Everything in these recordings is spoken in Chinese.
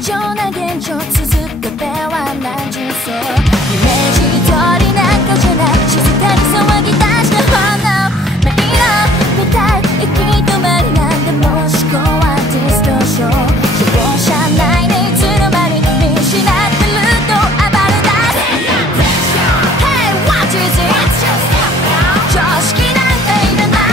就那现状，继续。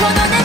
このね